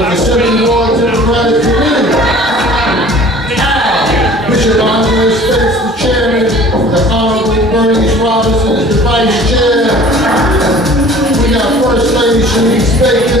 for the Civil War Democratic Committee. I, Bishop Andre States, the chairman, the Honorable Bernice Robinson is the vice chair. We got First Lady Shanice Baker.